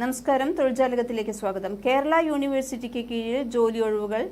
നമസ്കാരം. തൊഴിൽജാലകത്തിലേക്ക് സ്വാഗതം. കേരള യൂണിവേഴ്സിറ്റിക്ക് കീഴിൽ ജോലി ഒഴിവുകൾ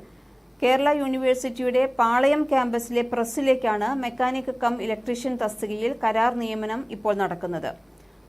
കേരള യൂണിവേഴ്സിറ്റിയുടെ പാളയം ക്യാമ്പസിലെ പ്രസ്സിലേക്കാണ് മെക്കാനിക് കം ഇലക്ട്രീഷ്യൻ തസ്തികയിൽ കരാർ നിയമനം ഇപ്പോൾ നടക്കുന്നത്.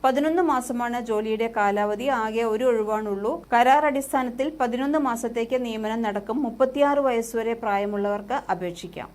പതിനൊന്ന് മാസമാണ് ജോലിയുടെ കാലാവധി. ആകെ ഒരു ഒഴിവാണുള്ളൂ. കരാർ അടിസ്ഥാനത്തിൽ പതിനൊന്ന് മാസത്തേക്ക് നിയമനം നടക്കും. മുപ്പത്തിയാറ് വയസ്സുവരെ പ്രായമുള്ളവർക്ക് അപേക്ഷിക്കാം.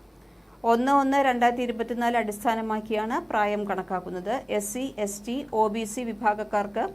ഒന്ന് ഒന്ന് രണ്ടായിരത്തി ഇരുപത്തിനാല് അടിസ്ഥാനമാക്കിയാണ് പ്രായം കണക്കാക്കുന്നത്. S C S T O B C വിഭാഗക്കാർക്ക്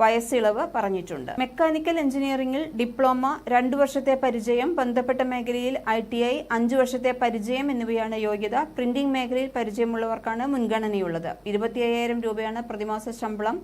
വയസ്സിളവ് പറഞ്ഞിട്ടുണ്ട്. മെക്കാനിക്കൽ എഞ്ചിനീയറിംഗിൽ ഡിപ്ലോമ രണ്ടു വർഷത്തെ പരിചയം ബന്ധപ്പെട്ട മേഖലയിൽ ഐ ടി ഐ അഞ്ചു വർഷത്തെ പരിചയം എന്നിവയാണ് യോഗ്യത. പ്രിന്റിംഗ് മേഖലയിൽ പരിചയമുള്ളവർക്കാണ് മുൻഗണനയുള്ളത്. ഇരുപത്തി അയ്യായിരം രൂപയാണ് പ്രതിമാസ ശമ്പളം.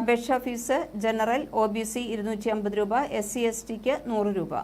അപേക്ഷാ fees general O B C ഇരുന്നൂറ്റി അമ്പത് രൂപ എസ് സി എസ് ടിക്ക് നൂറ് രൂപ.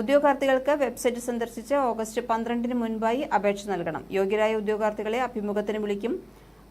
ഉദ്യോഗാർത്ഥികൾക്ക് വെബ്സൈറ്റ് സന്ദർശിച്ച് ഓഗസ്റ്റ് പന്ത്രണ്ടിന് മുൻപായി അപേക്ഷ നൽകണം. യോഗ്യരായ ഉദ്യോഗാർത്ഥികളെ അഭിമുഖത്തിന് വിളിക്കും.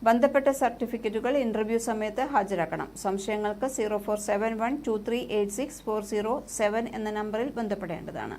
ബന്ധപ്പെട്ട സർട്ടിഫിക്കറ്റുകൾ ഇന്റർവ്യൂ സമയത്ത് ഹാജരാക്കണം. സംശയങ്ങൾക്ക് zero four seven one two three eight six four zero seven എന്ന നമ്പറിൽ ബന്ധപ്പെടേണ്ടതാണ്.